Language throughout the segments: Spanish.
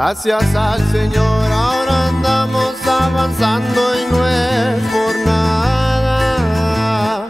Gracias al Señor ahora andamos avanzando y no es por nada.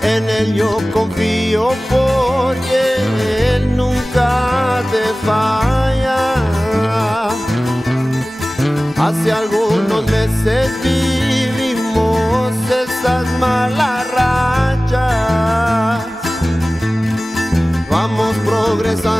En Él yo confío porque Él nunca te falla. Hace algunos meses vivimos esas malas rachas. Vamos progresando,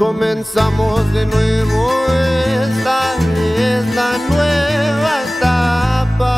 Comenzamos de nuevo, esta es nueva etapa.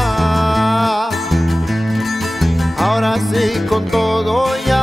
Ahora sí, con todo ya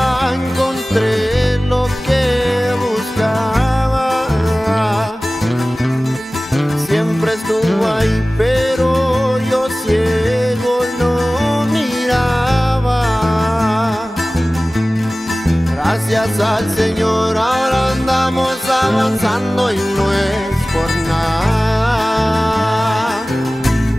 al Señor, ahora andamos avanzando y no es por nada.